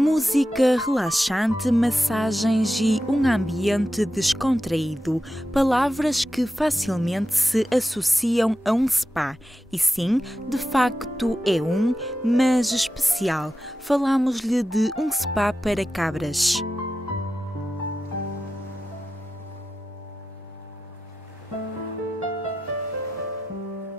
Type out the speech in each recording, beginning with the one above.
Música relaxante, massagens e um ambiente descontraído. Palavras que facilmente se associam a um spa. E sim, de facto é um, mas especial. Falamos-lhe de um spa para cabras.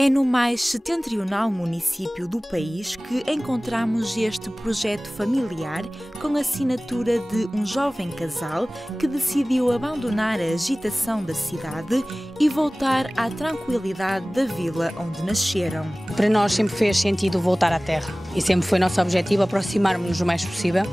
É no mais setentrional município do país que encontramos este projeto familiar com a assinatura de um jovem casal que decidiu abandonar a agitação da cidade e voltar à tranquilidade da vila onde nasceram. Para nós sempre fez sentido voltar à terra e sempre foi nosso objetivo aproximar-nos o mais possível.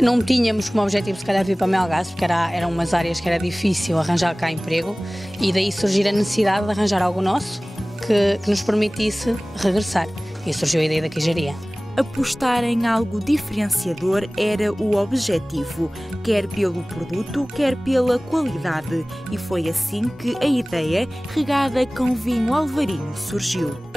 Não tínhamos como objetivo, se calhar, vir para Melgaço, porque era, eram umas áreas que era difícil arranjar cá emprego e daí surgir a necessidade de arranjar algo nosso que, que nos permitisse regressar. E surgiu a ideia da queijaria. Apostar em algo diferenciador era o objetivo, quer pelo produto, quer pela qualidade, e foi assim que a ideia, regada com vinho alvarinho, surgiu.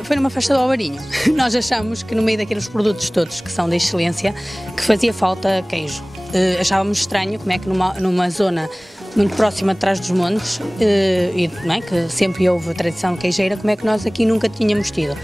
Foi numa festa do alvarinho. Nós achamos que no meio daqueles produtos todos que são de excelência, que fazia falta queijo. Uh, achávamos estranho como é que numa, numa zona muito próxima de trás dos montes eh, e é, que sempre houve a tradição queijeira, como é que nós aqui nunca tínhamos tido.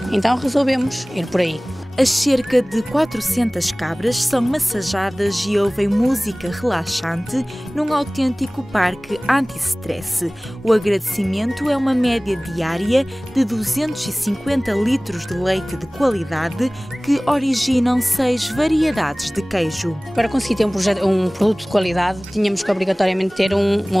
Então resolvemos ir por aí. As cerca de 400 cabras são massajadas e ouvem música relaxante num autêntico parque anti-stress. O agradecimento é uma média diária de 250 litros de leite de qualidade que originam seis variedades de queijo. Para conseguir ter um, projeto, um produto de qualidade, tínhamos que obrigatoriamente ter um, uma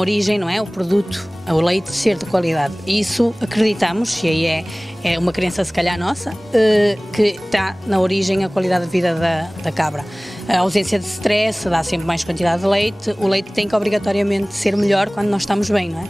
origem, não é? O produto, o leite ser de qualidade. Isso acreditamos, e aí é, é uma crença se calhar nossa, eh, que está na origem a qualidade de vida da, da cabra. A ausência de stress dá sempre mais quantidade de leite, o leite tem que obrigatoriamente ser melhor quando nós estamos bem, não é?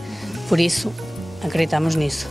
Por isso, acreditamos nisso.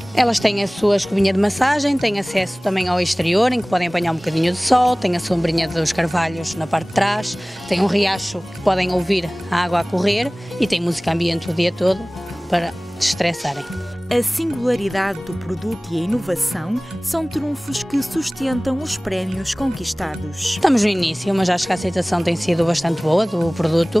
Elas têm a sua escovinha de massagem, têm acesso também ao exterior, em que podem apanhar um bocadinho de sol, têm a sombrinha dos carvalhos na parte de trás, têm um riacho que podem ouvir a água a correr e tem música ambiente o dia todo para destressarem. A singularidade do produto e a inovação são trunfos que sustentam os prémios conquistados. Estamos no início, mas acho que a aceitação tem sido bastante boa do produto.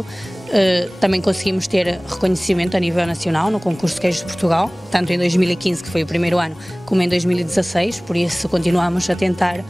Uh, também conseguimos ter reconhecimento a nível nacional no concurso de queijo de Portugal, tanto em 2015, que foi o primeiro ano, como em 2016, por isso continuamos a tentar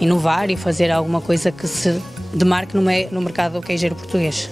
inovar e fazer alguma coisa que se demarque no mercado queijeiro português.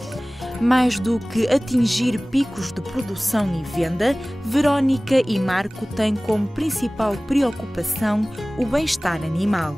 Mais do que atingir picos de produção e venda, Verónica e Marco têm como principal preocupação o bem-estar animal.